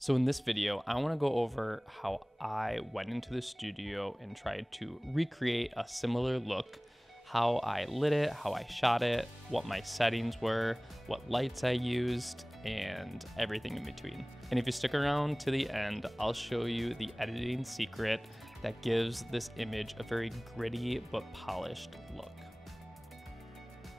So in this video, I wanna go over how I went into the studio and tried to recreate a similar look, how I lit it, how I shot it, what my settings were, what lights I used, and everything in between. And if you stick around to the end, I'll show you the editing secret that gives this image a very gritty but polished look.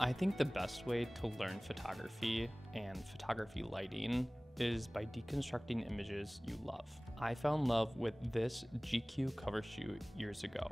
I think the best way to learn photography and photography lighting is by deconstructing images you love. I found love with this GQ cover shoot years ago.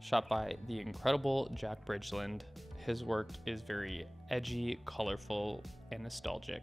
Shot by the incredible Jack Bridgland, his work is very edgy, colorful, and nostalgic,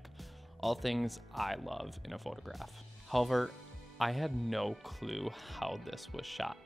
all things I love in a photograph. However, I had no clue how this was shot.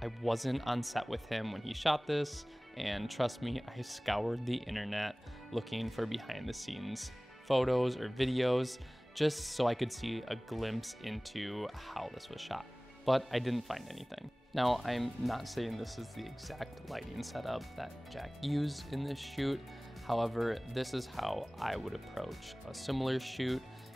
I wasn't on set with him when he shot this, and trust me, I scoured the internet looking for behind the scenes photos or videos just so I could see a glimpse into how this was shot. But I didn't find anything. Now, I'm not saying this is the exact lighting setup that Jack used in this shoot. However, this is how I would approach a similar shoot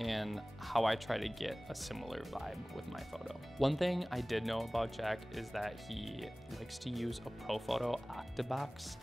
and how I try to get a similar vibe with my photo. One thing I did know about Jack is that he likes to use a Profoto Octabox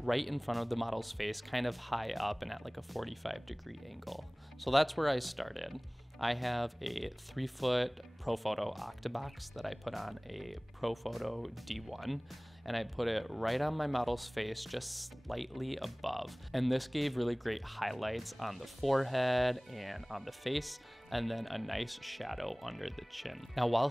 right in front of the model's face, kind of high up and at like a 45 degree angle. So that's where I started. I have a three foot Profoto Octabox that I put on a Profoto D1 and I put it right on my model's face, just slightly above. And this gave really great highlights on the forehead and on the face, and then a nice shadow under the chin. Now, while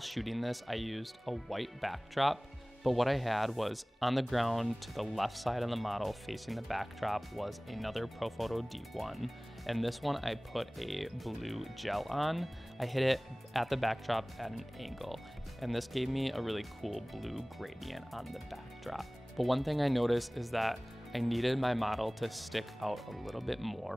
shooting this, I used a white backdrop but what I had was on the ground to the left side of the model facing the backdrop was another Profoto D1 and this one I put a blue gel on. I hit it at the backdrop at an angle and this gave me a really cool blue gradient on the backdrop. But one thing I noticed is that I needed my model to stick out a little bit more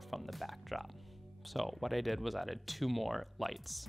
from the backdrop. So what I did was added two more lights.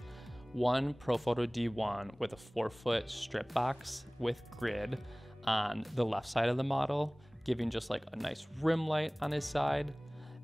One Profoto D1 with a four foot strip box with grid on the left side of the model, giving just like a nice rim light on his side.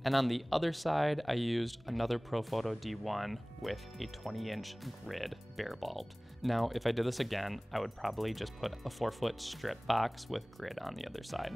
And on the other side, I used another Profoto D1 with a 20 inch grid bare bulbed. Now, if I did this again, I would probably just put a four foot strip box with grid on the other side.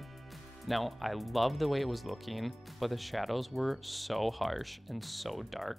Now, I love the way it was looking, but the shadows were so harsh and so dark,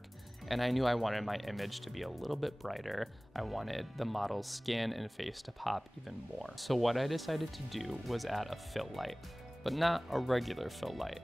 and I knew I wanted my image to be a little bit brighter. I wanted the model's skin and face to pop even more. So what I decided to do was add a fill light, but not a regular fill light.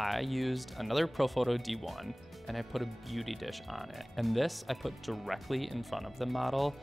I used another Profoto D1 and I put a beauty dish on it. And this I put directly in front of the model,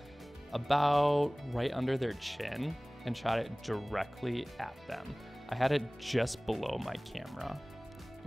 about right under their chin, and shot it directly at them. I had it just below my camera.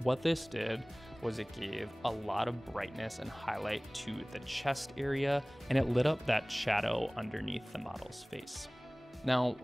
What this did was it gave a lot of brightness and highlight to the chest area, and it lit up that shadow underneath the model's face. Now,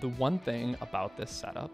the one thing about this setup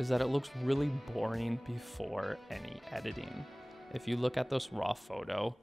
is that it looks really boring before any editing. If you look at this raw photo,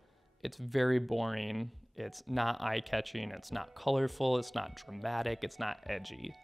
it's very boring. It's not eye catching. It's not colorful. It's not dramatic. It's not edgy.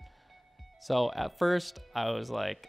So at first, I was like,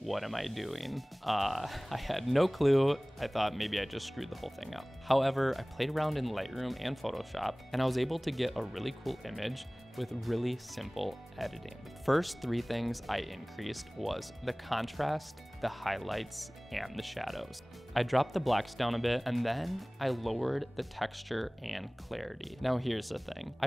what am I doing? Uh, I had no clue. I thought maybe I just screwed the whole thing up. However, I played around in Lightroom and Photoshop and I was able to get a really cool image with really simple editing. First three things I increased was the contrast, the highlights, and the shadows. I dropped the blacks down a bit and then I lowered the texture and clarity. Now here's the thing, I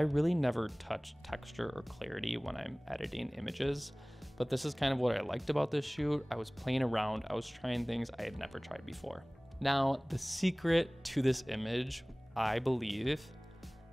really never touch texture or clarity when I'm editing images, but this is kind of what I liked about this shoot. I was playing around, I was trying things I had never tried before. Now, the secret to this image, I believe,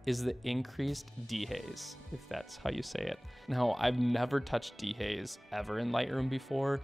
is the increased dehaze, if that's how you say it. Now, I've never touched dehaze ever in Lightroom before.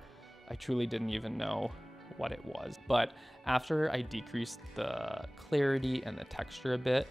I truly didn't even know what it was. But after I decreased the clarity and the texture a bit,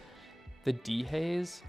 the dehaze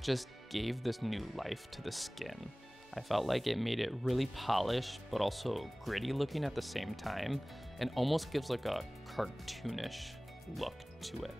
just gave this new life to the skin. I felt like it made it really polished, but also gritty looking at the same time, and almost gives like a cartoonish look to it.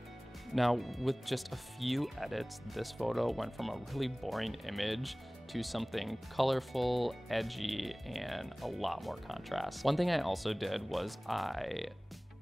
Now, with just a few edits, this photo went from a really boring image to something colorful, edgy, and a lot more contrast. One thing I also did was I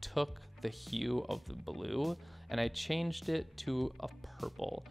took the hue of the blue and I changed it to a purple.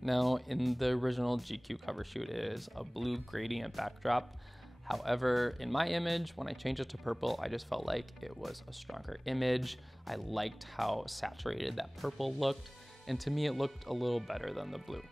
Now in the original GQ cover shoot is a blue gradient backdrop. However, in my image, when I changed it to purple, I just felt like it was a stronger image. I liked how saturated that purple looked, and to me it looked a little better than the blue.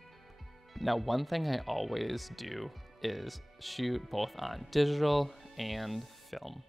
Now, one thing I always do is shoot both on digital and film.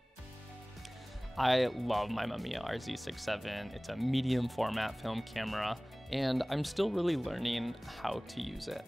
I love my Mamiya RZ67. It's a medium format film camera and I'm still really learning how to use it.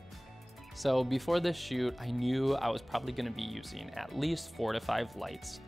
So before this shoot, I knew I was probably gonna be using at least four to five lights.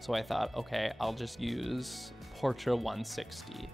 So I thought, okay, I'll just use Portra 160.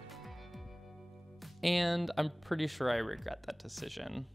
And I'm pretty sure I regret that decision.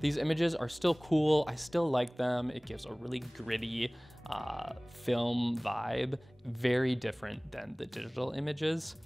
These images are still cool. I still like them. It gives a really gritty uh, film vibe, very different than the digital images.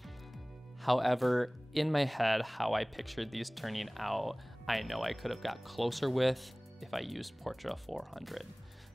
However, in my head, how I pictured these turning out, I know I could have got closer with if I used Portra 400.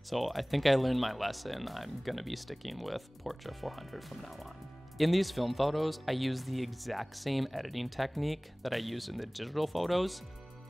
So I think I learned my lesson. I'm gonna be sticking with Portra 400 from now on. In these film photos, I use the exact same editing technique that I used in the digital photos,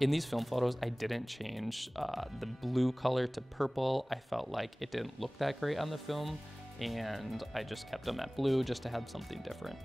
in these film photos, I didn't change uh, the blue color to purple. I felt like it didn't look that great on the film and I just kept them at blue just to have something different.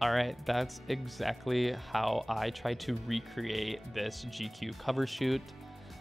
All right, that's exactly how I tried to recreate this GQ cover shoot.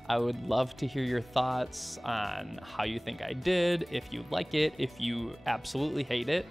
I would love to hear your thoughts on how you think I did, if you like it, if you absolutely hate it,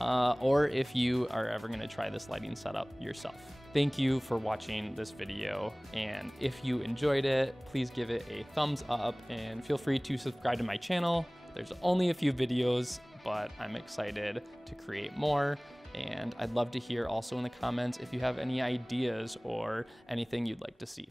uh, or if you are ever gonna try this lighting setup yourself. Thank you for watching this video. And if you enjoyed it, please give it a thumbs up and feel free to subscribe to my channel. There's only a few videos, but I'm excited to create more. And I'd love to hear also in the comments if you have any ideas or anything you'd like to see.